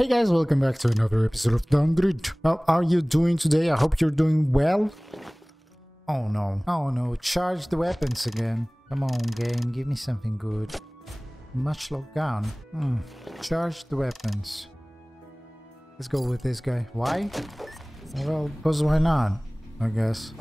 Hey guys, welcome back to another episode of Dungreed. How are you doing today? I hope you're doing well. Oh no, oh no, charge the weapons again. Come on game, give me something good. Much locked down. Hmm, charge the weapons. Let's go with this guy. Why? Well, because why not? I guess.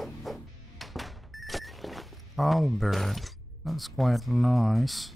Albert. That's quite nice.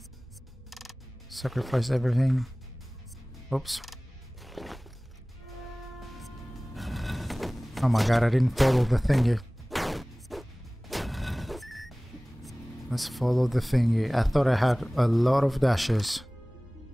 Sacrifice everything. Oops. Oh my god, I didn't follow the thingy. Let's follow the thingy. I thought I had a lot of dashes,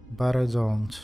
but I don't.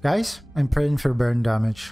Guys, I'm praying for burn damage.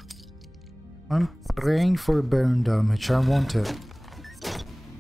I'm praying for burn damage. I want it.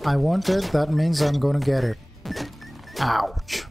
I want it, that means I'm gonna get it. Ouch.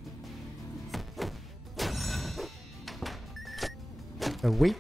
A?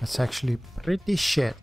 That's actually pretty shit.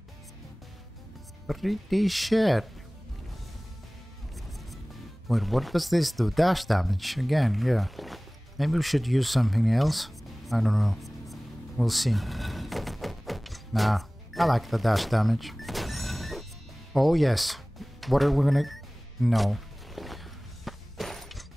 Pretty shit. Wait, what does this do? Dash damage. Again, yeah. Maybe we should use something else. I don't know. We'll see. Nah, I like the dash damage. Oh yes. What are we gonna... No.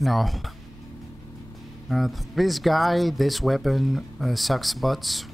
No. Uh, this guy, this weapon uh, sucks butts.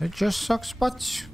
It just sucks butts.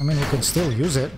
I mean, we can still use it.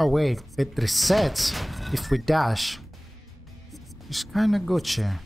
Oh wait, it resets if we dash. It's kinda Gucci.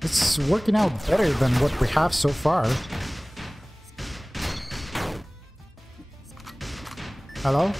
It's working out better than what we have so far. Hello?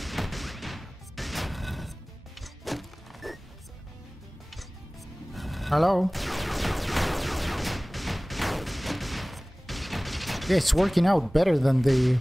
Hello? Yeah, it's working out better than the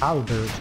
Albert.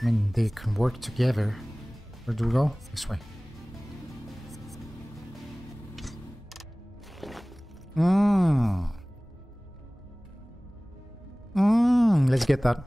I mean, they can work together. Where do we go? This way. Mmm. Let's get that.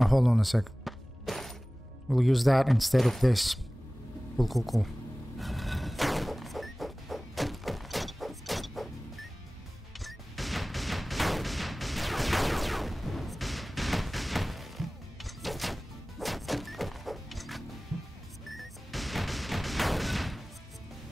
Oh, hold on a sec. We'll use that instead of this. Cool, cool, cool.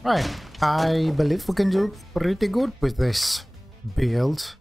Right, I believe we can do pretty good with this build.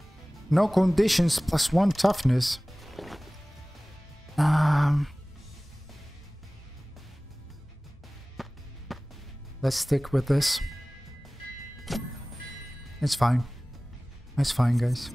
No conditions plus one toughness. Um, let's stick with this. It's fine. It's fine, guys.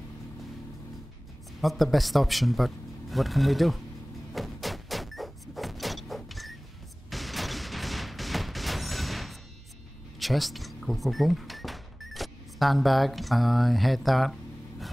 Not the best option, but what can we do? Chest. Cool, cool, cool. Sandbag. I hate that.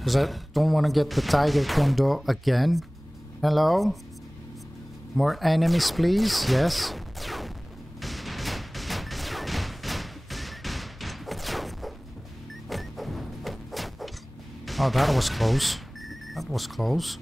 Because I don't want to get the Tiger Condor again. Hello? More enemies, please. Yes. Oh, that was close. That was close.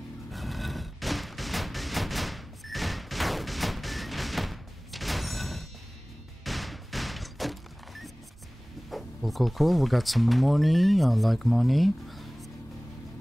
Cool, cool, cool. We got some money. I like money.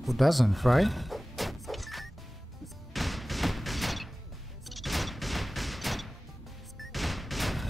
Who doesn't, right?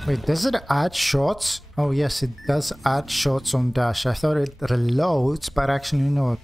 Wait, does it add shots? Oh yes, it does add shots on dash. I thought it reloads, but actually not.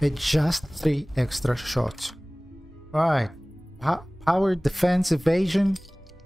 It's just three extra shots. Right. power, defense, evasion.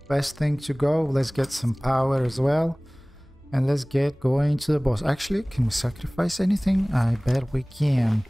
Best thing to go. Let's get some power as well. And let's get going to the boss. Actually, can we sacrifice anything? I bet we can.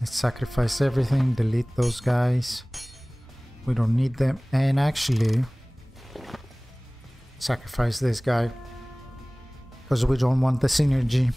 Let's sacrifice everything, delete those guys. We don't need them. And actually, sacrifice this guy. Because we don't want the synergy.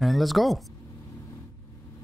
And let's go.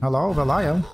Hello, Valio.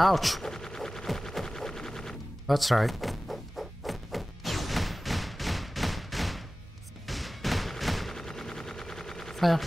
Ouch! That's right. Hiya.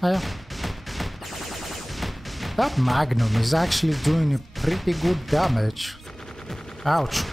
Hiya. That Magnum is actually doing a pretty good damage. Ouch.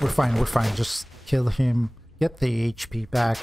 We're fine, we're fine. Just kill him, get the HP back,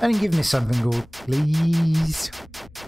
and give me something good, please.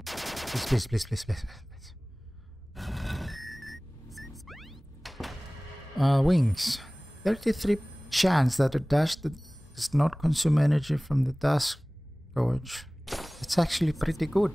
Please, please, please, please, please. please. Uh, wings. 33 chance that a dash that does not consume energy from the dash gauge. It's actually pretty good.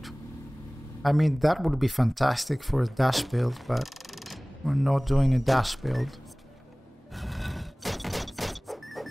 I mean, that would be fantastic for a dash build, but we're not doing a dash build.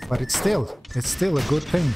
But it's still, it's still a good thing.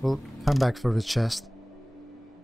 We'll come back for the chest.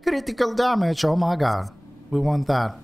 Critical damage, oh my god. We want that.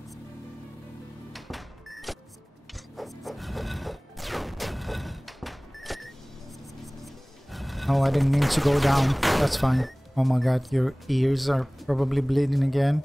Oh, I didn't mean to go down. That's fine. Oh my god, your ears are probably bleeding again.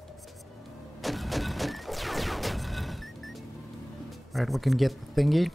Alright, we can get the thingy.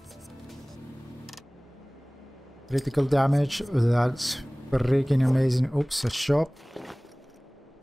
Critical damage, that's freaking amazing. Oops, a shop.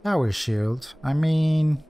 Tower shield. I mean...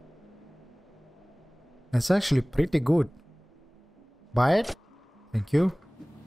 It's actually pretty good. Buy it? Thank you.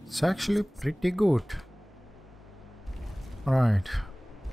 It's actually pretty good. Alright.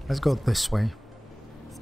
Let's go this way.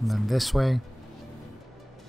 And then this way.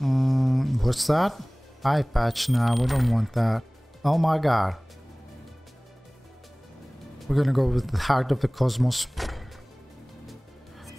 Mm, what's that? Eye patch now. We don't want that. Oh my god. We're gonna go with the heart of the cosmos.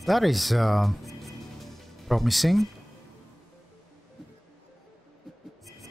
That is uh, promising.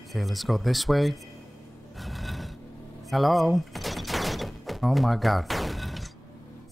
Okay, let's go this way. Hello? Oh my god.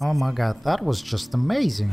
Oh my god, that was just amazing.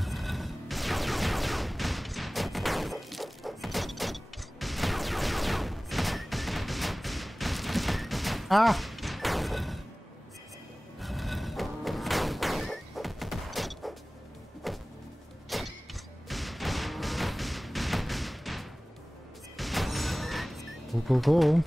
Ah! Cool, cool, cool.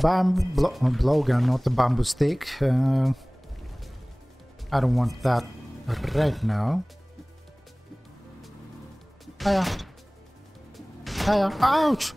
Bamboo blo blowgun, not the bamboo stick. Uh, I don't want that right now. Hiya. Hiya. Ouch!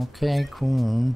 Okay, cool.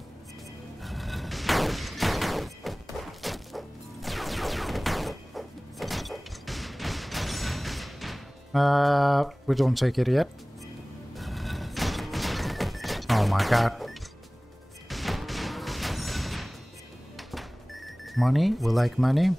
Uh, we don't take it yet. Oh my god. Money? We like money?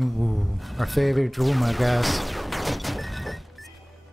Ooh, our favorite room, I guess.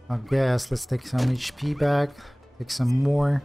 I guess. Let's take some HP back. Take some more.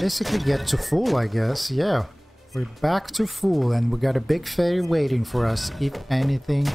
Basically get to full, I guess. Yeah. We're back to full and we got a big fairy waiting for us if anything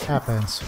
happens.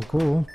Cool, cool.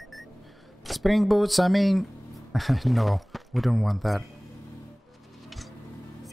Spring boots, I mean... no, we don't want that.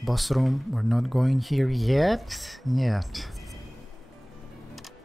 Boss room, we're not going here yet. Yet.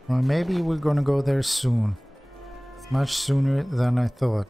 Well, maybe we're gonna go there soon. Much sooner than I thought.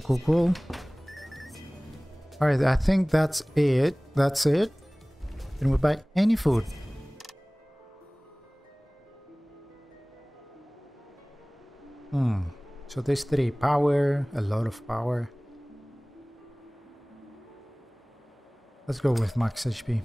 Cool, cool. Alright, I think that's it. That's it. Can we buy any food? Hmm. So there's three. Power, a lot of power. Let's go with max HP.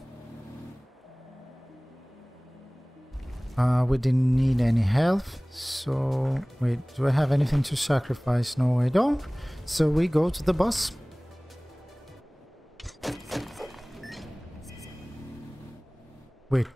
Uh, we didn't need any health, so... Wait, do I have anything to sacrifice? No, I don't. So we go to the boss. Wait,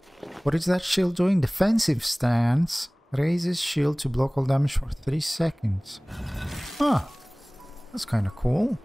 what is that shield doing? Defensive stance. Raises shield to block all damage for 3 seconds. Ah. That's kind of cool.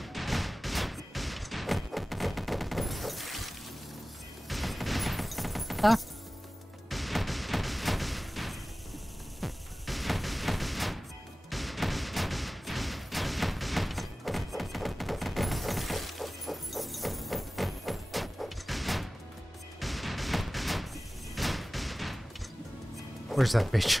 Where's that bitch?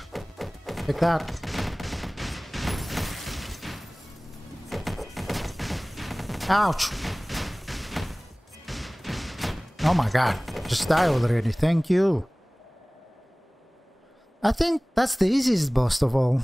Take that. Ouch! Oh my god. Just die already. Thank you. I think that's the easiest boss of all.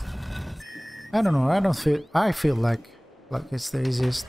I don't know. I don't feel... I feel like... Like it's the easiest.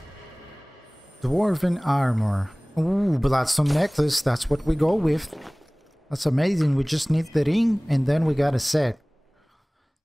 Dwarven armor. Ooh, Bloodstone necklace. That's what we go with. That's amazing. We just need the ring and then we got a set.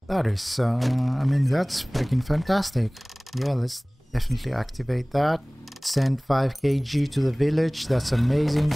That is... Uh, I mean, that's freaking fantastic. Yeah, let's definitely activate that. Send 5 kg to the village. That's amazing.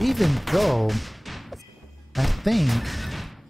Even though I think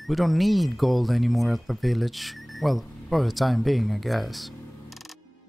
we don't need gold anymore at the village. Well, for the time being, I guess.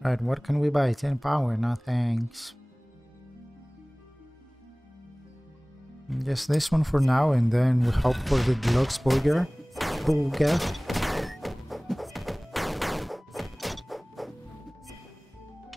Right, what can we buy? 10 power, no thanks. Just this one for now, and then we hope for the deluxe burger. Burger.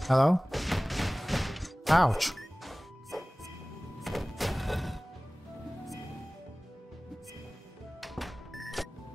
Hello? Ouch.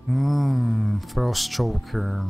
Mmm, frost choker.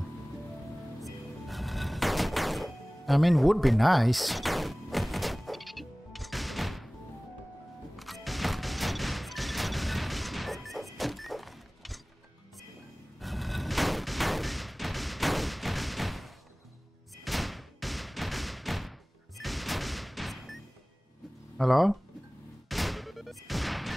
I mean, would be nice.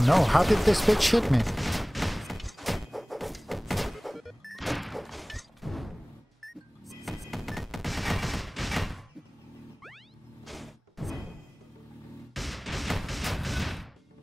Oh no, how did this bitch hit me?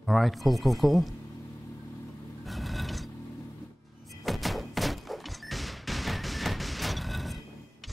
Alright, cool, cool, cool.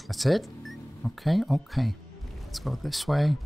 That's it? Okay, okay. Let's go this way.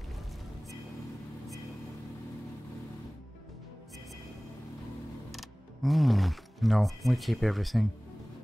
No, we keep everything.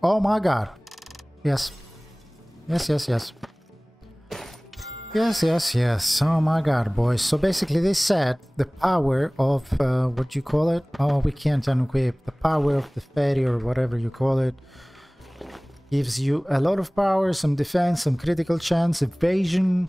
Oh my god. Yes. Yes, yes, yes. Yes, yes, yes. Oh my god, boys. So basically they said the power of, uh, what do you call it? Oh, we can't unequip. The power of the fairy or whatever you call it gives you a lot of power, some defense, some critical chance, evasion.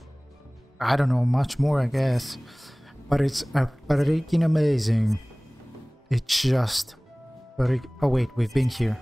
I don't know, much more, I guess. But it's freaking amazing. It's just Oh wait, we've been here.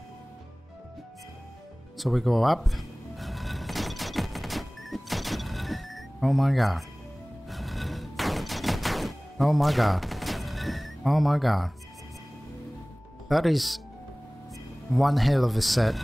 So we go up. Oh my god. Oh my god. Oh my god. That is one hell of a set.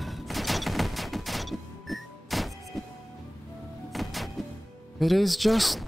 It is just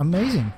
amazing.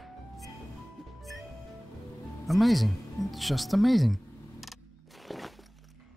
Amazing. Just amazing.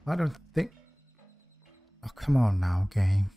I don't think... Oh, come on now, game.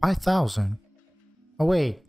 5,000? Oh, wait.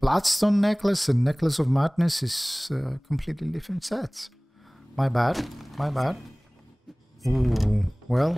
Bloodstone necklace and necklace of madness is uh, completely different sets. My bad. My bad. Ooh, well.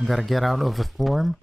I gotta get out of the form.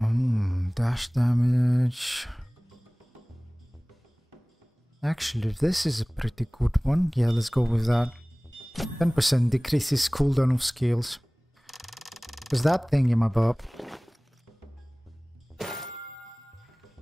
Mmm, dash damage. Actually, this is a pretty good one. Yeah, let's go with that. 10% decreases cooldown of skills. Because that thing in my bob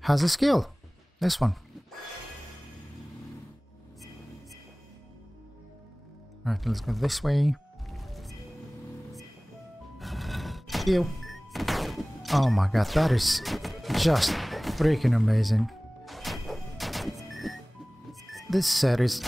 has a skill. This one. Alright, let's go this way. Heal. Oh my god, that is just freaking amazing this set is...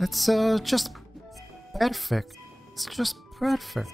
It's uh, just perfect. It's just perfect.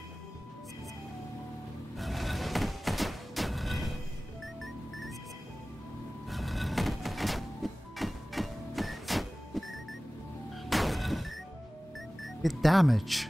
The damage.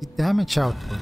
The damage output.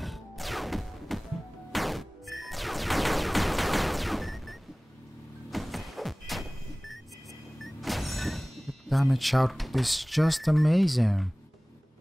Damage output is just amazing.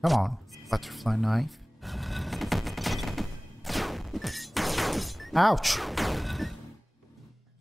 Come on, butterfly knife. Ouch!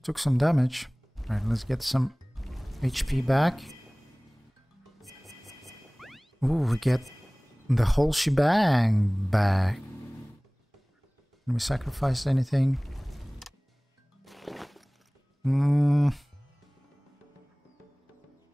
Took some damage. Alright, let's get some HP back. Ooh, we get the whole shebang back. Can we sacrifice anything? Hmm.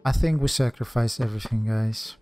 I think we sacrificed everything, guys.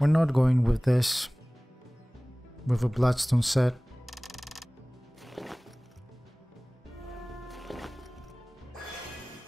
We're not going with this. With a Bloodstone set.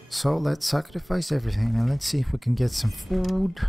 So let's sacrifice everything and let's see if we can get some food.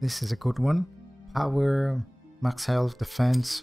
This is a good one. Power, max health, defense.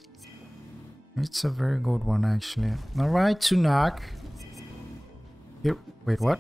It's a very good one actually. Alright, Tunak. Here, wait, what?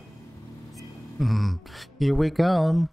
Hmm. Here we come.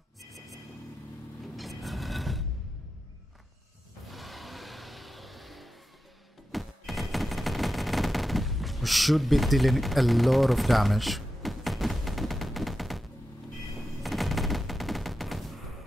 We should be dealing a lot of damage.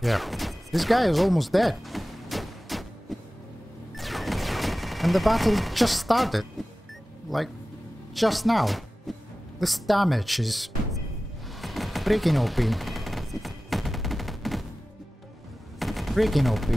Yeah. This guy is almost dead. And the battle just started. Like, just now. This damage is freaking OP. Freaking OP.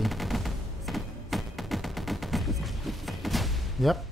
Yep.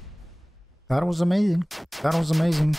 That was amazing. That was amazing.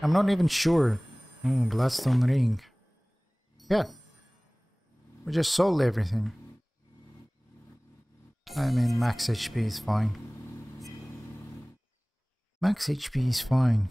I'm not even sure. Hmm, oh, Bloodstone Ring. Yeah. We just sold everything. I mean, max HP is fine. Max HP is fine.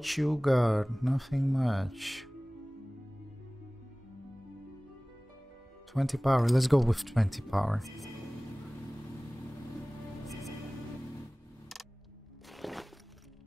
What you got? Nothing much. 20 power, let's go with 20 power.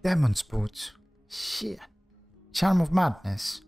Demon's boots. Shit. Charm of madness.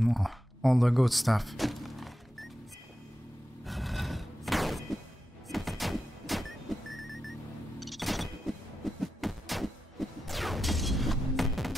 Oh, all the good stuff.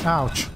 Ouch.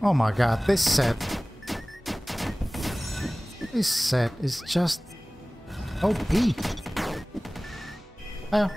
Oh my god, this set. This set is just OP. Oh.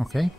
Okay.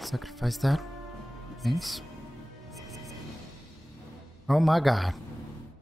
Sacrifice that. Thanks. Oh my god.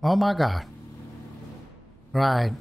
Oh my god. Right.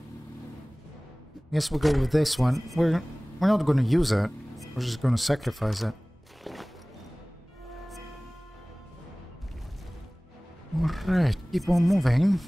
Guess we'll go with this one. We're we're not gonna use it. We're just gonna sacrifice it. Alright, keep on moving.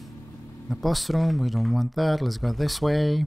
The boss room, we don't want that. Let's go this way.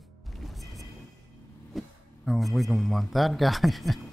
Oh, we don't want that guy.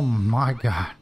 oh my god.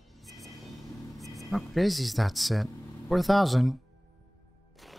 How crazy is that set? 4,000.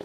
I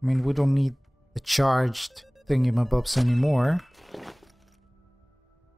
mean, we don't need the charged thingamabobs anymore.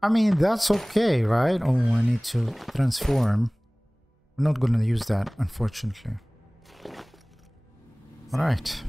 I mean, that's okay, right? Oh, I need to transform. We're not gonna use that, unfortunately. Alright.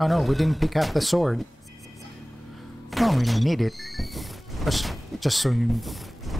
Oh no, we didn't pick up the sword. No, we didn't need it. Just, just so you,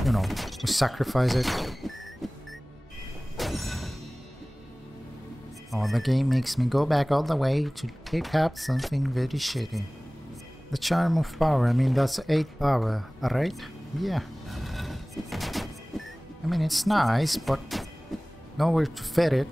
you know, we sacrifice it. Oh, the game makes me go back all the way to pick up something very shitty. The charm of power, I mean that's 8 power, right? Yeah. I mean it's nice, but nowhere to fit it.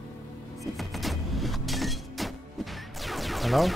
Hello?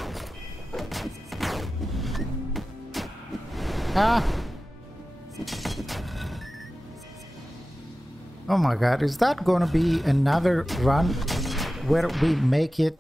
Oh my god, is that gonna be another run where we make it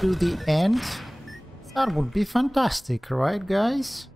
to the end? That would be fantastic, right guys?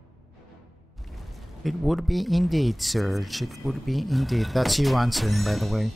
It would be indeed, Serge. It would be indeed. That's you answering, by the way.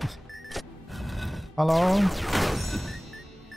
Hello?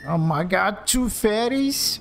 Oh my god, two fairies?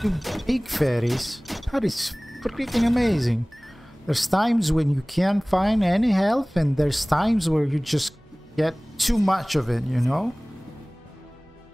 Two big fairies? That is freaking amazing. There's times when you can't find any health and there's times where you just get too much of it, you know?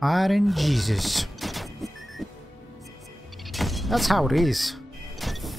Iron Jesus. That's how it is.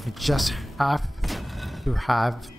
You just have to have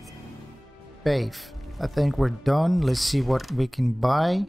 faith. I think we're done. Let's see what we can buy.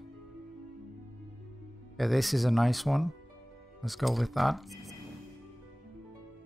Yeah, this is a nice one. Let's go with that.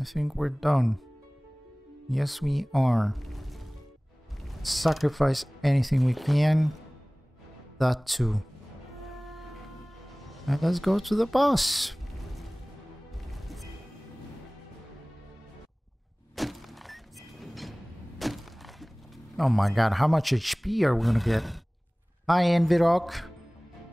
I think we're done. Yes, we are. Sacrifice anything we can. That too. And let's go to the boss. Oh my god, how much HP are we gonna get? Hi, Envirok.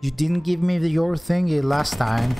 You didn't give me the, your thingy eh, last time.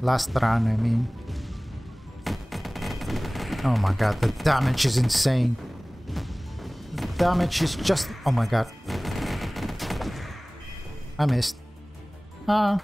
Last run, I mean. Oh my god, the damage is insane. The damage is just... Oh my god. I missed. Ah.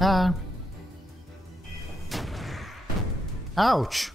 Ah. Ouch.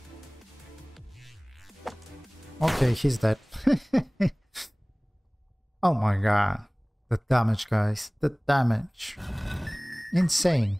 Okay, he's dead. oh my god. The damage, guys. The damage. Insane.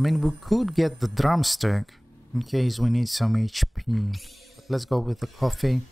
I mean, we could get the drumstick in case we need some HP. But let's go with the coffee.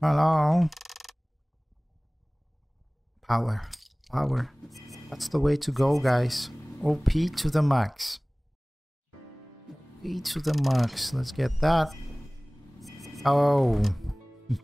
Hello? Power. Power. That's the way to go, guys. OP to the max. OP to the max. Let's get that. Oh.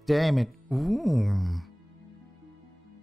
Damn it. Ooh.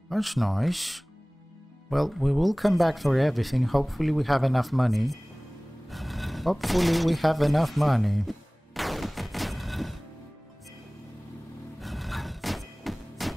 That's nice. Well, we will come back for everything. Hopefully we have enough money. Hopefully we have enough money.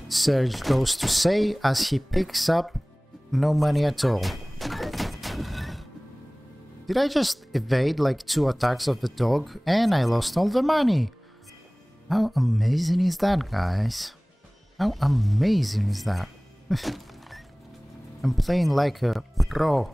Serge goes to say as he picks up no money at all. Did I just evade like two attacks of the dog and I lost all the money? How amazing is that, guys? How amazing is that? I'm playing like a pro.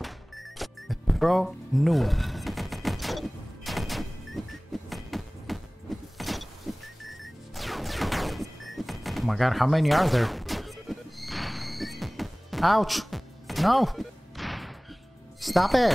A pro noob. Oh my god, how many are there? Ouch! No! Stop it!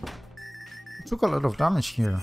I took a lot of damage here.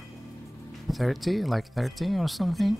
30? Like 30 or something?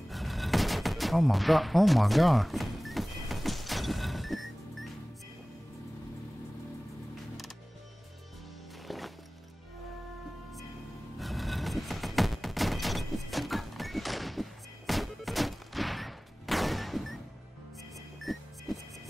Oh my god, oh my god.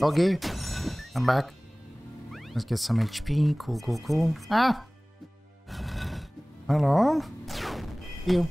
Doggy, come back. Let's get some HP. Cool, cool, cool. Ah! Hello? You.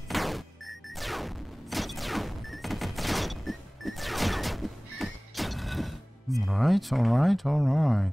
Alright, alright, alright.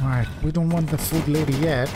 Alright, we don't want the food lady yet.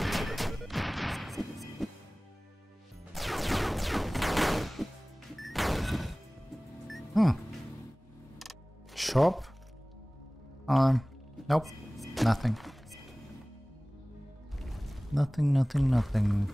Nothing, nothing, nothing.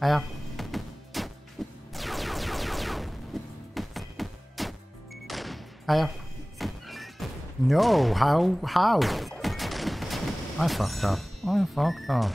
Hiya. Hiya. No, how, how? I fucked up. I fucked up.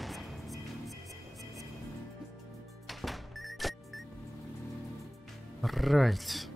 Right.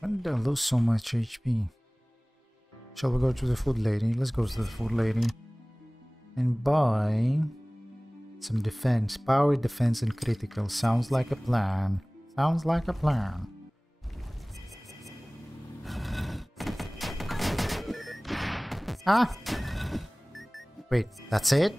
When did I lose so much HP? Shall we go to the food lady? Let's go to the food lady. And buy some defense. Power, defense, and critical. Sounds like a plan. Sounds like a plan. Ah! Wait, that's it?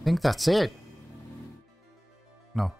I think that's it. No.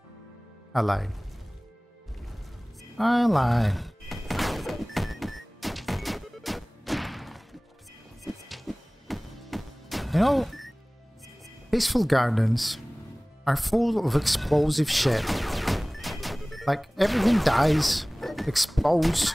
I lied. I lied. Know, Peaceful Gardens are full of explosive shit. Like, everything dies, explodes,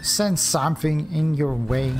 sends something in your way.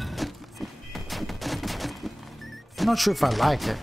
I'm not sure if I like it.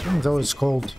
Even though it's called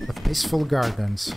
the Peaceful Gardens.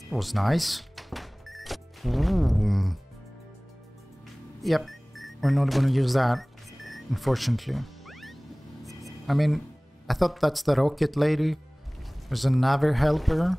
It was nice. Ooh. Yep, we're not gonna use that, unfortunately. I mean, I thought that's the rocket lady. There's another helper.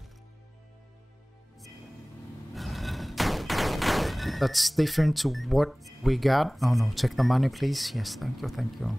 That's different to what we got. Oh no, check the money please. Yes, thank you, thank you.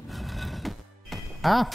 Ah!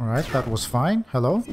Alright, that was fine. Hello?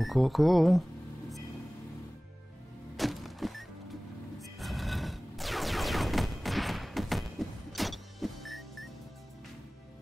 Cool, cool, cool.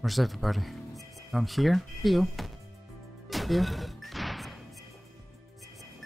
Where's everybody? Down here? You. You.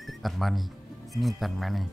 Take that money. Need that money.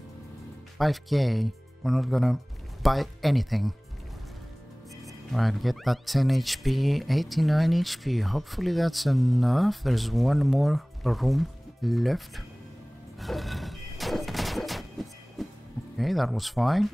5k. We're not gonna buy anything. Right, get that 10 HP, 89 HP. Hopefully that's enough. There's one more room left. Okay, that was fine.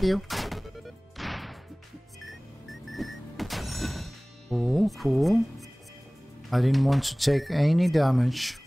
You. Cool, cool. I didn't want to take any damage.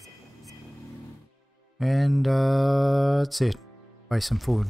And uh, that's it. Buy some food.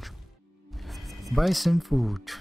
Buy some food.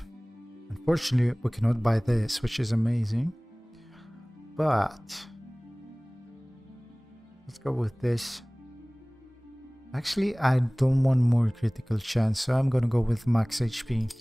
Unfortunately, we cannot buy this, which is amazing. But go with this. Actually, I don't want more critical chance, so I'm gonna go with max HP.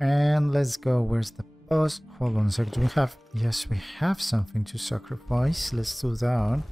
And let's go. Where's the boss? Hold on a sec. Do we have... Yes, we have something to sacrifice. Let's do that.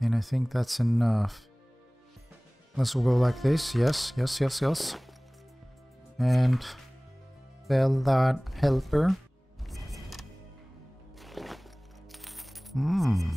And I think that's enough. Let's go like this. Yes, yes, yes, yes. And sell that helper. Hmm.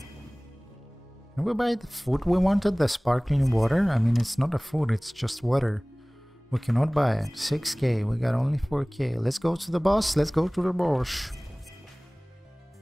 Can we buy the food we wanted? The sparkling water? I mean, it's not a food, it's just water. We cannot buy it. 6k, we got only 4k. Let's go to the boss, let's go to the boss.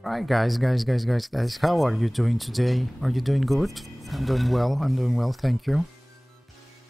Right, guys, guys, guys, guys, guys. How are you doing today? Are you doing good? I'm doing well, I'm doing well, thank you.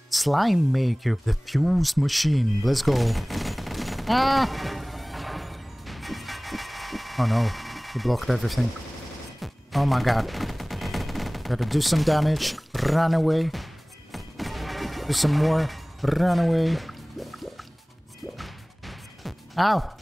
Slime Maker, the fused machine. Let's go. Ah! Oh no, he blocked everything. Oh my god. Gotta do some damage. Run away. Do some more. Run away. Ow!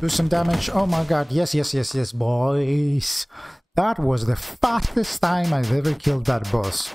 Do some damage. Oh my god. Yes, yes, yes, yes, boys. That was the fastest time I've ever killed that boss.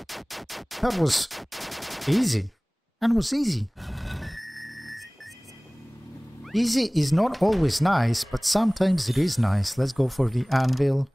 That was easy. And was easy. Easy is not always nice, but sometimes it is nice. Let's go for the anvil.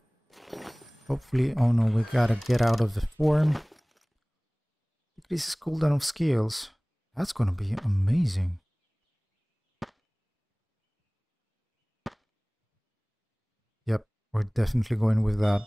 Hopefully, oh no, we gotta get out of the form. Decreases cooldown of skills. That's gonna be amazing. Yep, we're definitely going with that.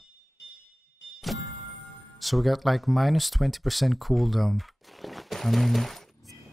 So we got like minus 20% cooldown. I mean,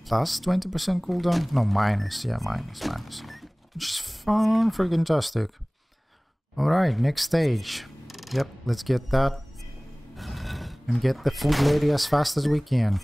plus 20% cooldown? No, minus. Yeah, minus, minus. Which is fun, freaking tastic. Alright, next stage. Yep, let's get that. And get the food lady as fast as we can.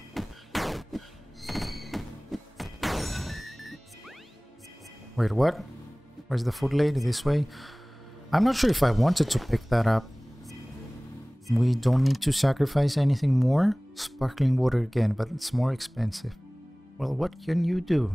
Wait, what? Where's the food lady? This way? I'm not sure if I wanted to pick that up. we don't need to sacrifice anything more. Sparkling water again, but it's more expensive. Well, what can you do?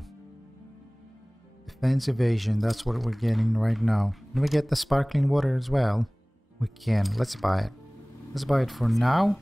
Defense evasion, that's what we're getting right now. Can we get the sparkling water as well? We can. Let's buy it. Let's buy it for now.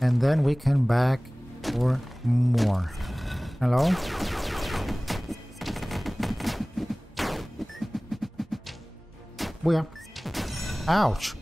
And then we can back for more. Hello? Oh, Booyah. Ouch.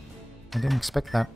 I didn't expect that.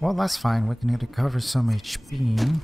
Well, that's fine. We can recover some HP.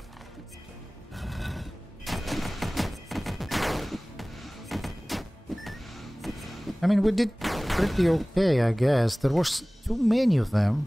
I mean, we did pretty okay, I guess. There was too many of them.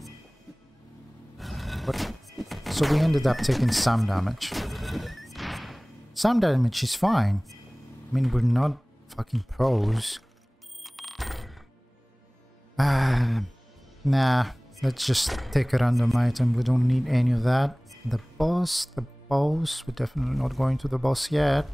But so we ended up taking some damage. Some damage is fine. I mean, we're not fucking pros. Ah, nah. Let's just take a random item. We don't need any of that. The boss, the boss. We're definitely not going to the boss yet.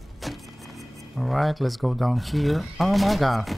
Alright, let's go down here. Oh my god.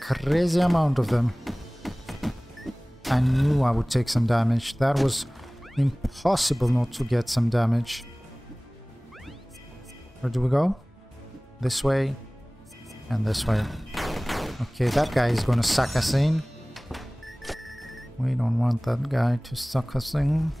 Crazy amount of them. I knew I would take some damage. That was impossible not to get some damage. Where do we go? This way and this way. Okay, that guy is gonna suck us in. We don't want that guy to suck us in.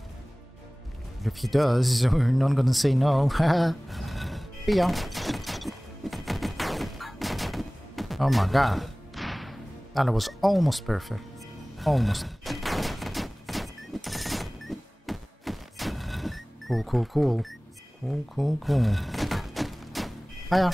If he does, we're not gonna say no. ya. Oh my god. That was almost perfect. Almost. Cool, cool, cool. Cool, cool, cool. Hiya.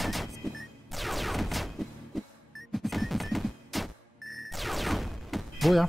Booyah.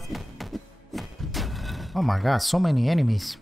Oh my god, so many enemies.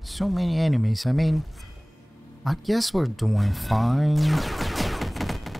So many enemies. I mean, I guess we're doing fine.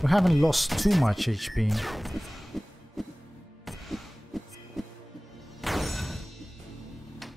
We haven't lost too much HP.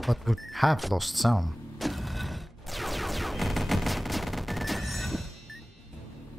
But we have lost some.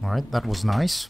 Alright, that was nice.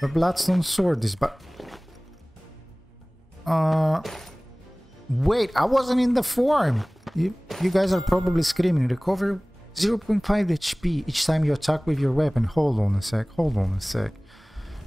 The Bloodstone Sword is but uh, wait, I wasn't in the form. You, you guys are probably screaming. Recover 0.5 HP each time you attack with your weapon. Hold on a sec. Hold on a sec.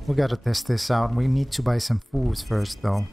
We gotta test this out. We need to buy some food first, though.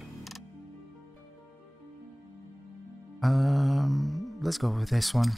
Um, let's go with this one.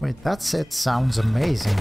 Wait, that set sounds amazing.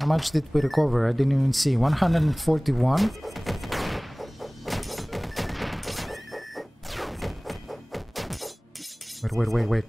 How much did we recover? I didn't even see. 141? Wait, wait, wait, wait.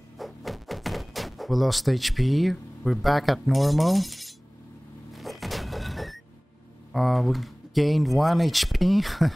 We lost HP. We're back at normal. Uh, we gained 1 HP.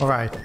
Alright.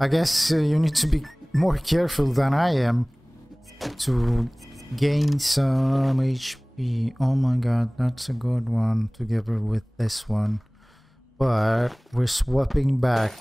I guess uh, you need to be more careful than I am to gain some HP. Oh my god, that's a good one together with this one. But we're swapping back.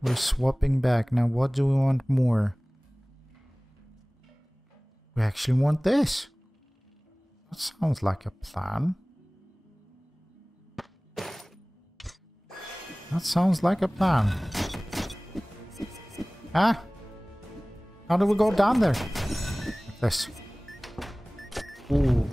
We're swapping back. Now what do we want more? We actually want this. That sounds like a plan. That sounds like a plan. Ah! How do we go down there? Like this. Ooh.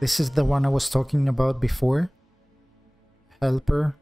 This is the one I was talking about before. Helper.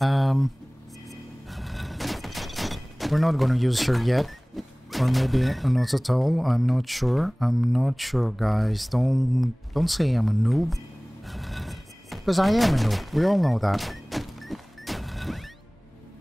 Um, we're not gonna use her yet. Or maybe not at all. I'm not sure. I'm not sure, guys. Don't don't say I'm a noob. Because I am a noob. We all know that.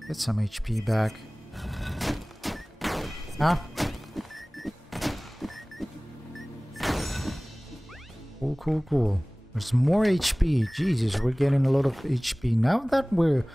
Get some HP back. Ah. Cool, cool, cool. There's more HP. Jesus, we're getting a lot of HP. Now that we're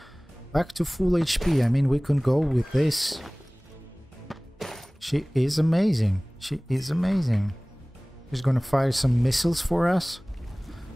back to full HP, I mean, we can go with this. She is amazing. She is amazing. She's gonna fire some missiles for us.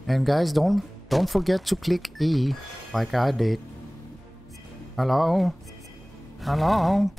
And guys, don't don't forget to click E like I did. Hello? Hello?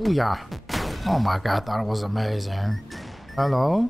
Oh yeah. Oh my god, that was amazing. Hello?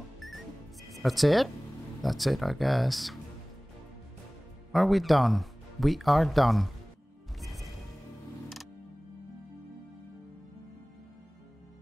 That's it? That's it, I guess. Are we done? We are done.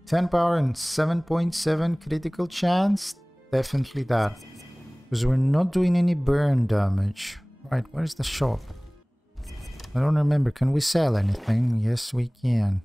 Ten power and seven point seven critical chance. Definitely that, because we're not doing any burn damage. Right, where's the shop? I don't remember. Can we sell anything? Yes, we can.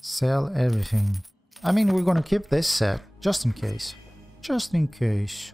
Sell everything. I mean, we're gonna keep this set, just in case. Just in case.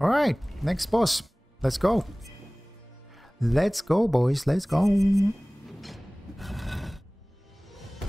Alright, next boss. Let's go. Let's go, boys. Let's go.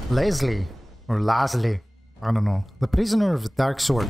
Leslie. Or Lasley. I don't know. The prisoner of the dark sword.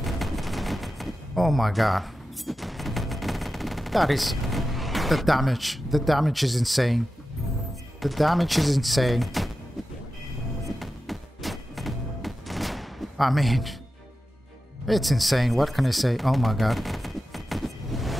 Oh my god. That is... The damage. The damage is insane. The damage is insane. I mean... It's insane. What can I say? Oh my god.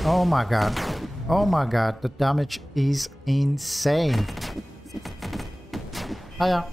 Oh my god. Oh my god. The damage is insane. Hiya.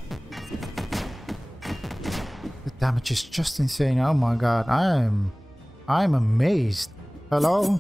The damage is just insane. Oh my god. I am... I'm amazed. Hello?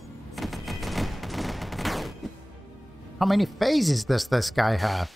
How many phases does this guy have?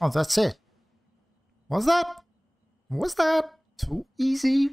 Oh, that's it. Was that? Was that too easy?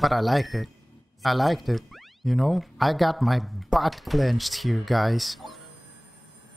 But I liked it. I liked it. You know, I got my butt clenched here, guys.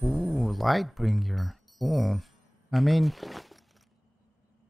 Ooh, Lightbringer. Oh, I mean,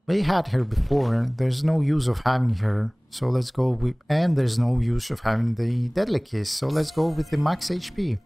we had her before. There's no use of having her. So let's go with... And there's no use of having the Deadly Kiss. So let's go with the max HP.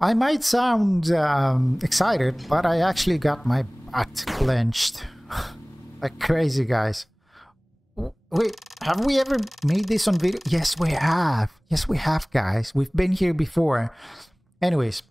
I might sound um, excited, but I actually got my butt clenched. like crazy, guys. Wait, have we ever made this on video? Yes, we have. Yes, we have, guys. We've been here before. Anyways,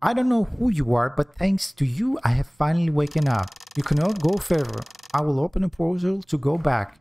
I don't know who you are, but thanks to you, I have finally waken up. You cannot go further. I will open a portal to go back.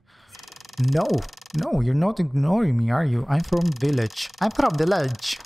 No, no, you're not ignoring me, are you? I'm from village. I'm from the ledge.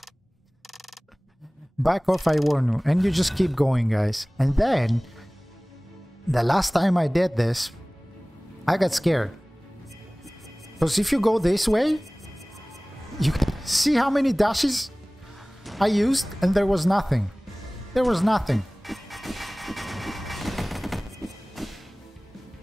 Back off, I warn you. And you just keep going, guys. And then, the last time I did this, I got scared. Because if you go this way, you see how many dashes I used and there was nothing. There was nothing.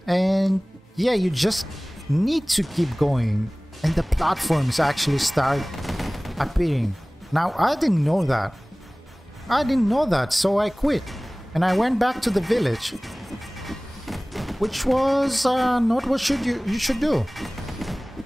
And yeah, you just need to keep going and the platforms actually start appearing. Now, I didn't know that. I didn't know that, so I quit. And I went back to the village. Which was uh, not what should you, you should do.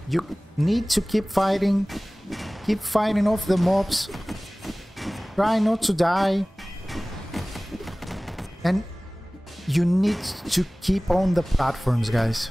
You need to keep fighting. Keep fighting off the mobs. Try not to die. And you need to keep on the platforms, guys.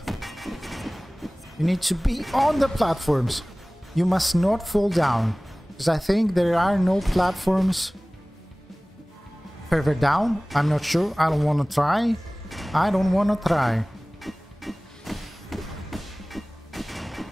You need to be on the platforms. You must not fall down. Because I think there are no platforms further down. I'm not sure. I don't want to try. I don't want to try.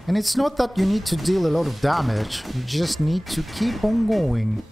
And it's not that you need to deal a lot of damage, you just need to keep on going.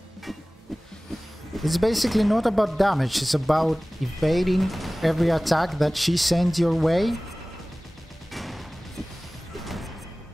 It's basically not about damage, it's about evading every attack that she sends your way.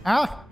Ah!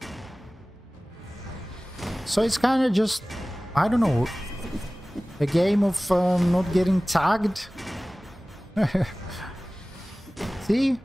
So it's kind of just, I don't know, a game of um, not getting tagged. See?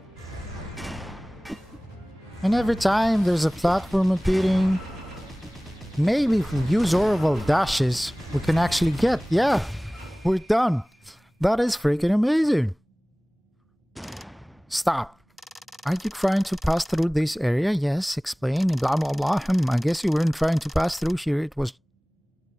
And every time there's a platform appearing, maybe if we use Orval dashes, we can actually get, yeah, we're done. That is freaking amazing. Stop. Are you trying to pass through this area? Yes, explain, blah blah blah. Hmm, I guess you weren't trying to pass through here, it was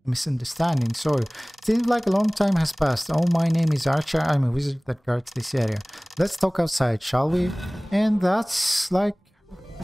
misunderstanding. Sorry. Seems like a long time has passed. Oh, my name is Archer. I'm a wizard that guards this area. Let's talk outside, shall we? And that's like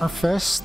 our first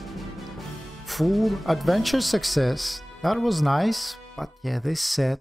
full adventure success. That was nice, but yeah, this set,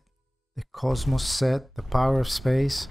the Cosmos set, the power of space,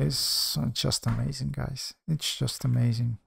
is just amazing, guys. It's just amazing.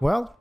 Well,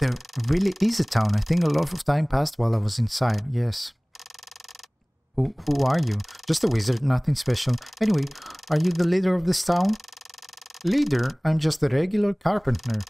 there really is a town. I think a lot of time passed while I was inside. Yes. Who, who are you? Just a wizard, nothing special. Anyway, are you the leader of this town? Leader, I'm just a regular carpenter.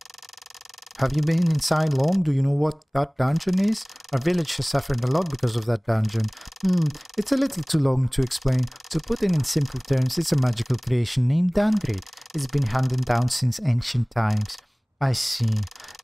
Have you been inside long? Do you know what that dungeon is? Our village has suffered a lot because of that dungeon. Hmm, it's a little too long to explain. To put it in simple terms, it's a magical creation named Dungreed. It's been handed down since ancient times. I see.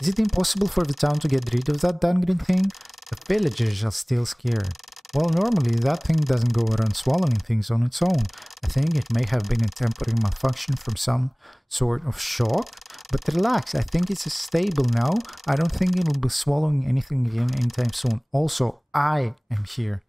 Is it impossible for the town to get rid of that Dungreed thing? The villagers are still scared. Well, normally that thing doesn't go around swallowing things on its own. I think it may have been a temporary malfunction from some sort of shock. But relax, I think it's stable now. I don't think it'll be swallowing anything again anytime soon. Also, I am here.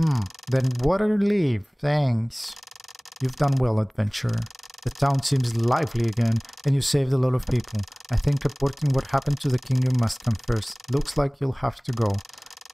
Hmm, then what water leave. Thanks. You've done well, adventurer. The town seems lively again, and you saved a lot of people. I think reporting what happened to the kingdom must come first. Looks like you'll have to go.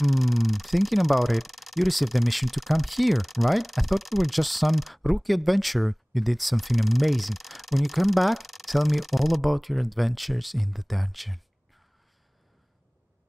Hmm, thinking about it, you received a mission to come here, right? I thought you were just some rookie adventurer. You did something amazing. When you come back, tell me all about your adventures in the dungeon.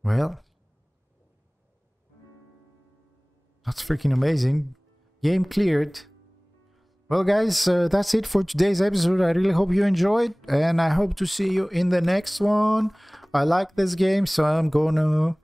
Well, that's freaking amazing. Game cleared. Well, guys, uh, that's it for today's episode. I really hope you enjoyed, and I hope to see you in the next one. I like this game, so I'm gonna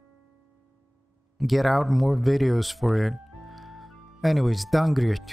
get out more videos for it. Anyways, Dungreed.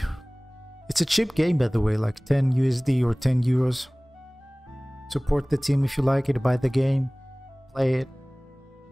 It's a cheap game, by the way, like 10 USD or 10 euros. Support the team if you like it, buy the game, play it.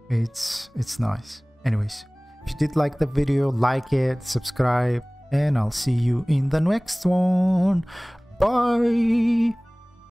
It's it's nice. Anyways, if you did like the video, like it, subscribe, and I'll see you in the next one. Bye!